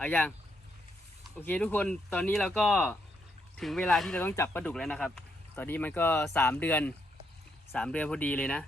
เอาอยังโอเคทุกคนตอนนี้เราก็ถึงเวลาที่เราต้องจับปลาดุกแล้วนะครับ ตอนนี้มันก็สามเดือนสามเดือนพอดีเลยนะ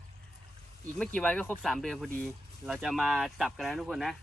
อีกไม่กี่วันก็ครบสามเดือนพอดี เราจะมาจับกันแล้วทุกคนนะ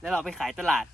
แล้วเราไปขายตลาด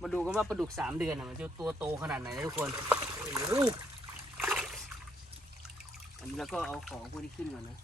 มาดูกันว่าปลาดุกสามเดือนมันจะตัวโตขนาดไหนนะทุกคนโอ้โหอันนี้เราก็เอาของพวกนี้ขึ้นก่อนนะ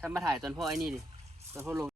ท่านมาถ่ายตอนพ่อไอ้นี่ดิ ตอนพ่อลง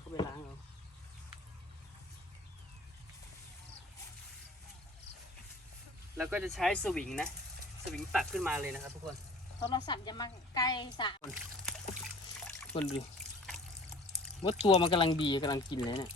เขาไปล้างเอาแล้ว ก็จะใช้สวิงนะ สวิงตักขึ้นมาเลยนะครับทุกคนโทรศัพท์จะมาใกล้สระคนดูว่าตัวมันกำลังดีกำลังกินเลยเนี่ย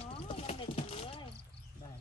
อ๋อยังเด็กอยู่เลย ได้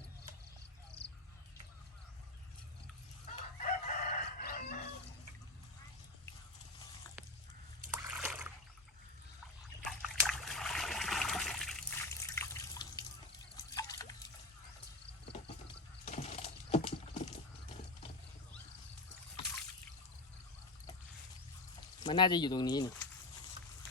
มันน่าจะอยู่ตรงนี้นี่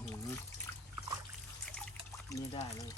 หือนี่ได้เลย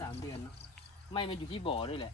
สามเดือนเนอะไม่มันอยู่ที่บ่อด้วยแหละ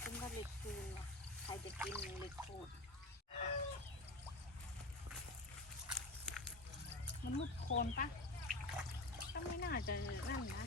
เป็นว่าเล็กคืนใครจะกินเล็กโคตร มันมุดโคนปะก็ไม่น่าจะนั่นนะ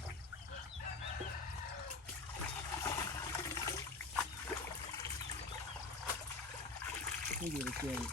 ไม่อยู่ในเกณฑ์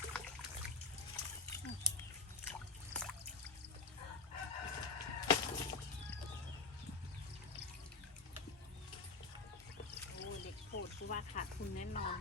โอ้ยเล็กโคตรคือว่าขาดทุนแน่นอน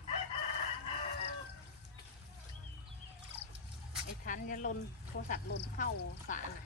ไอ้ทันจะลนโทรศัพท์ลนเข้าสระน่ะ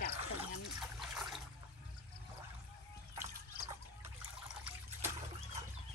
จับตรงนั้น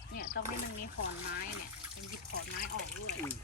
เนี่ยต้องให้มันมีขอนไม้เนี่ยเป็นหยิบขอนไม้ออกด้วยอืม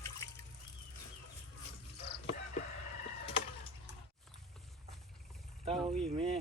เต้าอีแม่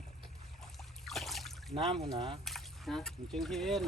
น้ำขนาดนะมันจึงเห็น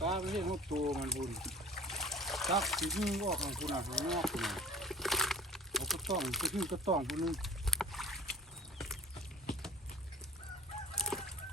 ปลาไม่เห็นหัวตัวมันพุ่นตักสิยิงออกของพุ่นอะข้างนอกพุ่นน่ะเอาก็ ต้องสิยิงก็ต้องพุ่นนึง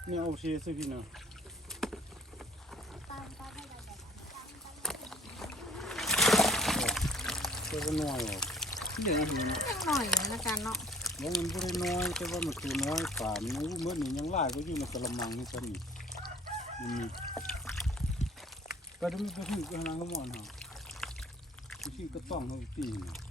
นี่เอาเชสิพี่น่ะเจ้าก็น้อยออกเหลืองหูนะหน่อยนะจ๊ะเนาะแล้วมันไม่ได้น้อยแต่ว่ามันคือน้อยป่ามันอู้เมื่อนี่ยังหลายก็อยู่ในกระมังนี่ก็มีมันมีก็ต้องมีกระถิ่นกระนังก็มอนเหรอที่ก็ต้องเขาตีนะมันค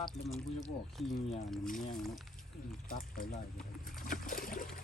าดแล้วมันก็จะบอกขี้เงียงมันเงียงเนาะมันตักไปไล่ไปเลย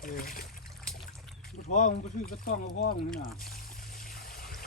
เออพ่อมึงไปซื้อกระต้องกับพ่อมึงนี่นะ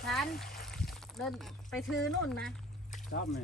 ฉันเดินไปถือนู่นนะจับไหม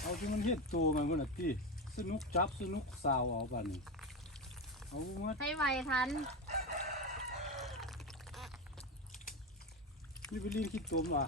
เอาที่มันเห็ดตัวมันคนน่ะที่สนุกจับสนุกสาวเอาบ้านนี่เอามาให้ไวทัน นี่ไปลีนคิดตัวมา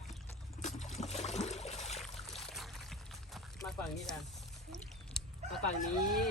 มาฝั่งนี้กันมาฝั่งนี้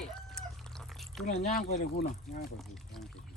คุณน่ะย่างไปเลยคุณน่ะย่างไปพูย่างไปพู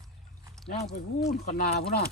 ย่างไปพูนขนาดพูน่ะ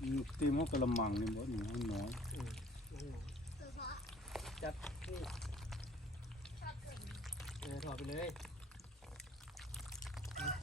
อืมตีมันกระมังนี่บ่นี่มันน้อยจับนี่ เลยถอดไปเลย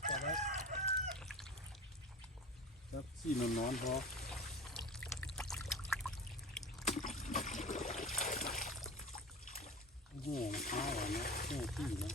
จับไว้ครับสี่นอนนอนพอโอ้โหมันอ้าวอะนะโอ้โหพี่นะ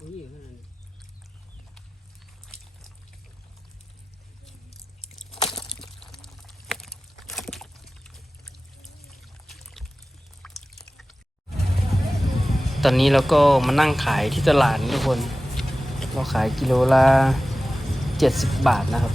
นี่อยู่ข้างในต อนนี้เราก็มานั่งขายที่ตลาดนะทุกคน เราขายกิโลละ70บาทนะครับ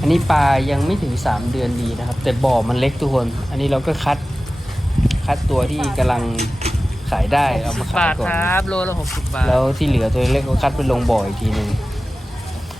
อันนี้ปลายังไม่ถึงสามเดือนดีนะครับ แต่บ่อมันเล็กทุกคน อันนี้เราก็คัดคัดตัวที่กำลังขายได้เอามาขายก่อนโลละหกสิบบาท แล้วที่เหลือตัวเล็กก็คัดไปลงบ่ออีกทีหนึ่ง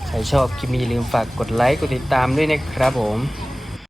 ใครชอบคลิปนี้อย่าลืมฝากกดไลค์กดติดตามด้วยนะครับผมอ